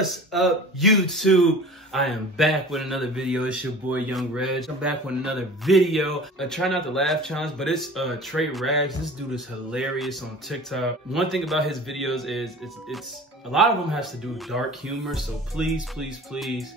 up, YouTube? I am back with another video. It's your boy Young Reg. I'm back with another video. I try not to laugh challenge, but it's uh Tra Rags. This dude is hilarious on TikTok. One thing about his videos is it's it's a lot of them has to do with dark humor. So please, please, please,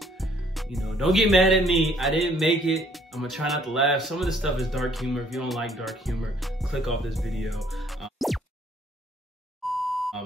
you know, don't get mad at me. I didn't make it. I'm gonna try not to laugh. Some of the stuff is dark humor. If you don't like dark humor, click off this video.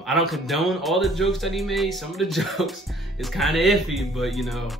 I don't condone all the jokes that he made. Some of the jokes is kind of iffy, but you know,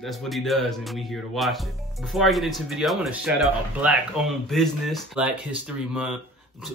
that's what he does and we here to watch it. Before I get into the video, I wanna shout out a black owned business, Black History Month,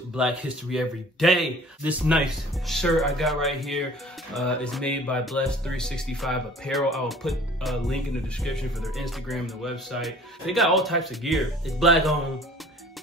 Black History Every Day. This nice shirt I got right here uh, is made by Blessed 365 Apparel. I will put a link in the description for their Instagram and the website. They got all types of gear. It's black owned.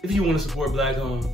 If you wanna support black owned,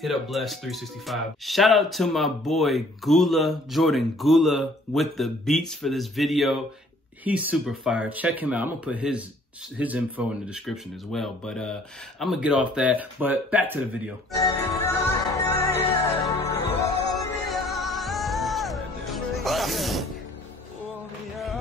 hit up Bless 365. Shout out to my boy Goulla, Jordan Goulla with the beats for this video. He's super fire. Check him out. I'm gonna put his his info in the description as well. But uh I'm gonna get off that. But back to the video.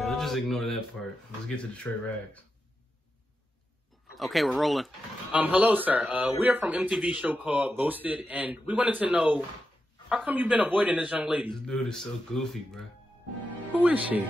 Let's just ignore that part. Let's get to Tra Rags. Okay, we're rolling. Um, hello, sir. Uh, we are from MTV show called Ghosted, and we wanted to know how come you've been avoiding this young lady? This dude is so goofy, bro. Who is she?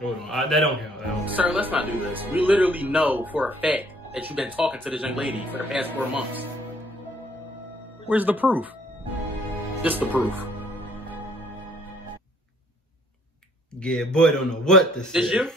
Hold on, I, that don't count. That don't count. Sir, let's not do this. We literally know for a fact that you've been talking to this young lady for the past four months. Where's the proof? This the proof. Yeah, boy, don't know what to say. This you?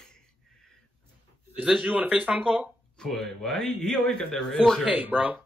Is this you on a FaceTime call? Boy, why he, he always got that red 4K, shirt. bro.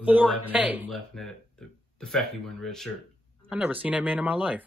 I'm not laughing 4K. at him, I'm laughing at the, the fact he wearing a red shirt. I never seen that man in my life.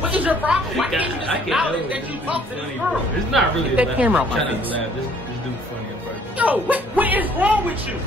What is your problem? Why can't you just acknowledge that you talk to this girl? It's not really Get a that camera out my face. laugh. This, this dude funny on purpose. Yo, what, what is wrong with you?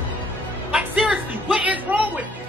Like seriously, what is wrong with you?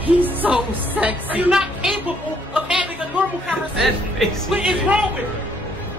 He's so sexy. Are you not capable of having a normal conversation? What is wrong with bro.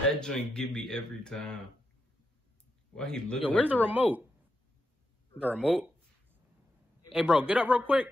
That joint give me every time. Why he look Yo, where's the remote? The remote? Hey, bro, get up real quick.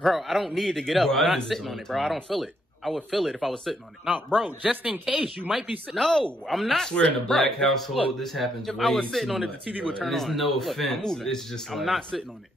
Bro, I don't need to get up. Bro, I'm not sitting on it, bro. I don't feel it. I would feel it if I was sitting on it. No, bro, just in case you might be sitting. No, I'm not. I swear in sitting, the black bro. household, Look, this happens if I was sitting on it, much, the TV bro. would turn There's on. no Look, offense. it's just I'm like, not sitting on it.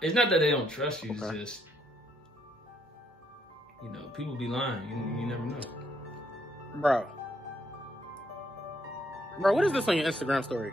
It's not that they don't trust you. Okay. It's just, you know, people be lying. You, you never know. Bro. Bro, what is this on your Instagram story?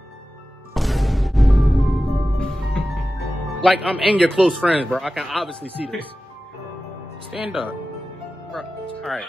like, I'm in your close friends, bro. I can obviously see this. Stand up. Bro, alright.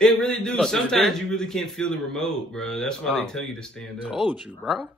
It really do. Look, Sometimes you really can't feel the remote, bro. That's why Oh. they tell you to stand up. Told you, bro.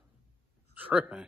Tripping.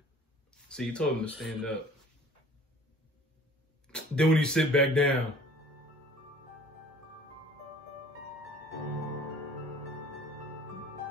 So you told him to stand up. Then when you sit back down.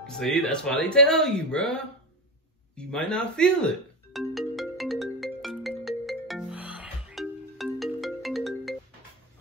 See, that's why they tell you, bro. You might not feel it.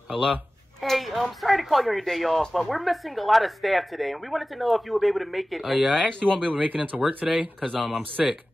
Hello? Hey, um, sorry to call you on your day off, but we're missing a lot of staff today, and we wanted to know if you would be able to make it. Oh, yeah, I actually won't be able to make it into work today because um, I'm sick.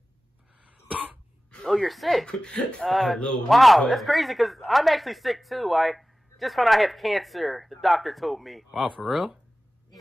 Oh, you're sick. Uh, A wow, that's crazy because I'm actually sick too. I just found out I have cancer. The doctor told me. Wow, for real?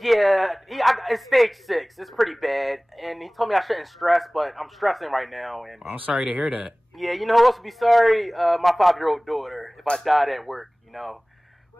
Yeah, he, I, it's stage six. It's pretty bad, and he told me I shouldn't stress, but I'm stressing right now. And I'm sorry to hear that. yeah, you know who else would be sorry? Uh, my five-year-old daughter if I died at work. You know.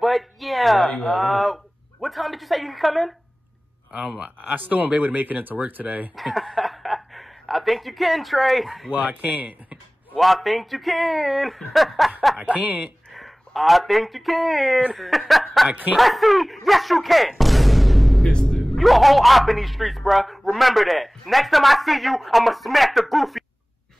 But Yeah, yeah, uh, what time did you say you could come in? Um, I still won't be able to make it into work today. I think you can, Trey. well, I can't. Well, I think you can. I can't. I think you can. I can't. Let's see. Yes, you can. This dude. You a whole op in these streets, bruh. Remember that. Next time I see you, I'ma smack the goofy.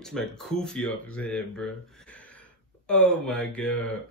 Smack a koofy off his head, bro. Oh my god.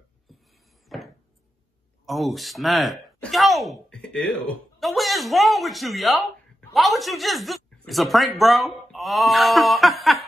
Oh, snap. Yo! Ew. Yo, what is wrong with you, yo? Why would you just do... It's a prank, bro. Oh.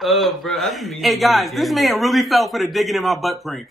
Oh, bro. I didn't mean hey, guys, this man really fell for the digging in my butt prank.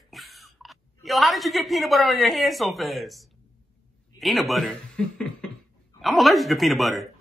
Yo, how did you get peanut butter on your hands so fast? Peanut butter? I'm allergic to peanut butter.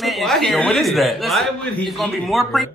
Man, Why what is that? Why would he? It's gonna be more pre.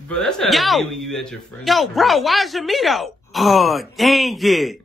Bro, that's not yo, you at your. Yo, friend. bro, why is your meat out? Oh, dang it.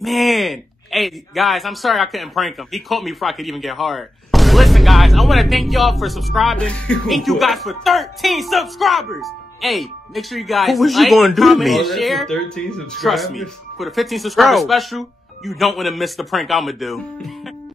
Man. Hey, guys, I'm sorry I couldn't prank him. He caught me before I could even get hard. Listen, guys, I want to thank y'all for subscribing. Thank you guys for 13 subscribers. Hey, make sure you guys What was you like, gonna do to comment, me? And share. 13 subscribers. Trust me. For the 15 subscriber Bro. special, you don't want to miss the prank I'm going to do.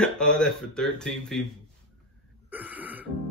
oh, that's for 13 people.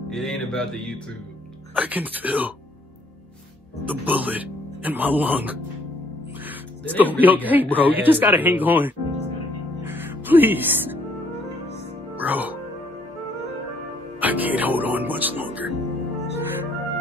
It ain't about the YouTube. I can feel the bullet in my lung. It's gonna be okay, bro. You just gotta hang on. Please. Bro. I can't hold on much longer.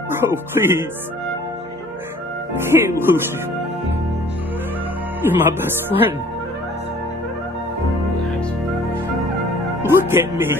Bro, please. I can't lose you. You're my best friend. Look at me.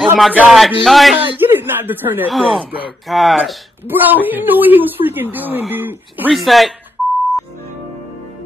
Oh my God, cut. You did not deter that Oh fast, bro. my gosh. Bro, he knew what he was freaking doing, dude. Reset.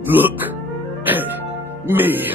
Look at me.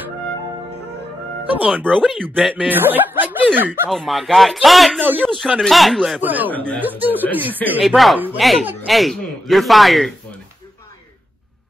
Come on, bro. What are you, Batman? Like, like, dude. Oh my God, I cut. know you was trying to make Cut. me laugh on that Bro, one, dude. This This dude should be dude's Hey, bro. Hey, hey, you're fired.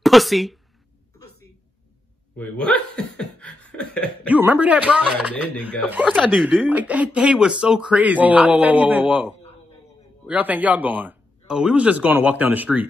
Pussy. Wait, what? You remember that, bro? Alright, the ending got Of course I do, dude. Like that day was so crazy. Whoa, whoa, whoa, whoa, whoa, even- whoa, whoa. Where y'all think y'all going? Oh, we was just going to walk down the street.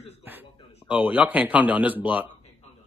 Oh, y'all can't come down this block.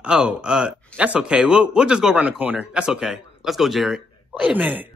Oh, uh, that's okay. We'll we'll just go around the corner. That's okay. Let's go, Jared. Wait a minute.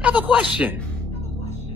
I have a question.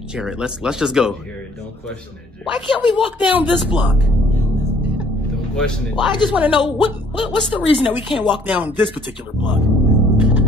Jared, let's let's just go. Jared, don't question it. Jared. Why can't we walk down this block? Don't question it. Well, I just want to know what, what what's the reason that we can't walk down this particular block?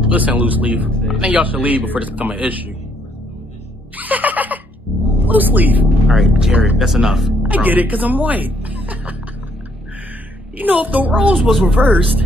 Listen, loose leaf. I think y'all should leave before this become an issue. Loose leaf. All right, Jared, that's enough. I get it, cause I'm white. you know, if the roles was reversed,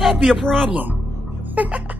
that'd be a problem.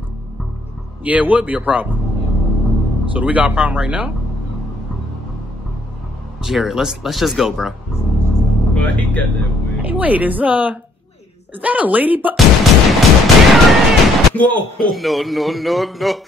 Yeah, it would be a problem. So do we got a problem right now? Jared, let's let's just go, bro. Why he got that weird? Hey, wait, is uh, is that a ladybug? Whoa! No, no, no, no.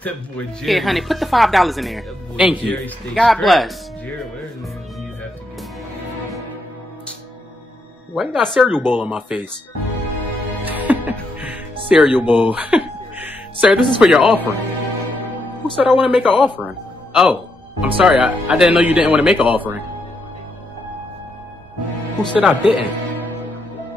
That boy Jared. Here, honey, put the five dollars in there. Thank Jerry you. God strapped. bless. Jared, where's in there when you have to get Why you got cereal bowl on my face? Cereal bowl. Sir, this is for your offering. Who said I want to make an offering? Oh, I'm sorry. I, I didn't know you didn't want to make an offering. Who said I didn't?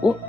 What?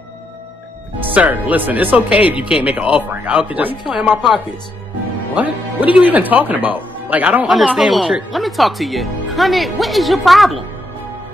Sir, listen, it's okay if you can't make an offering. I could just. Why you counting my pockets? What? What are you even talking about? Like, I don't Hold understand hold what on. you're. Let me talk to you. Honey, what is your problem?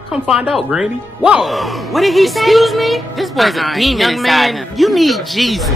Come find out, Granny. Whoa! What did he say? Excuse me? This boy's Uh-uh, a demon young inside man, him. You need Jesus.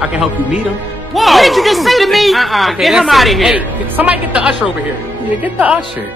I can help you meet him. Whoa! What did you just say to me? Uh-uh, Get him out of here. Hey, somebody get the usher over here. Yeah, get the usher.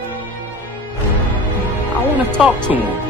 I want to talk to him.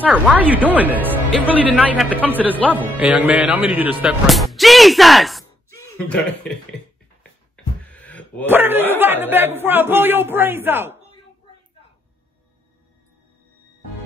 Sir, why are you doing this? It really did not even have to come to this level. Hey, young man, I'm gonna need you to step right. Jesus! Well, Put everything you why got in the bag that- before I blow your brains out.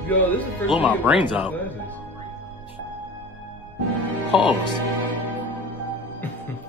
Yo, this is Blow my brains out. glasses. Pause.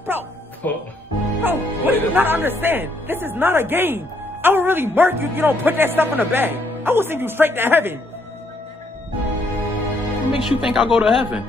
Bro, bro, what do you not understand? This is not a game. I would really murk you if you don't put that stuff in the bag. I will send you straight to heaven. What makes you think I'll go to heaven?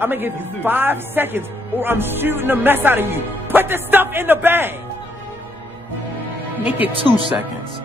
I'm gonna give you five seconds or I'm shooting the mess out of you. Put the stuff in the bag. Make it two seconds.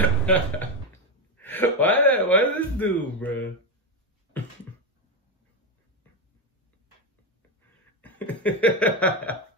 why that? Why this dude, bro?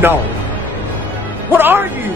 No. What are you?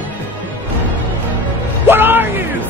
What are you?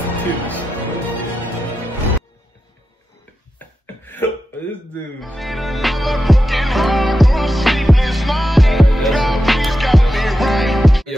this dude.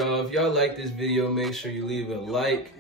Y'all, if y'all like this video, make sure you leave a like,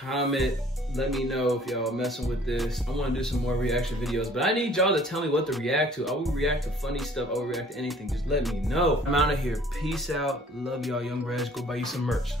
comment, let me know if y'all messing with this. I want to do some more reaction videos, but I need y'all to tell me what to react to. I will react to funny stuff. I will react to anything. Just let me know. I'm out of here. Peace out. Love y'all, Young Reg. Go buy you some merch.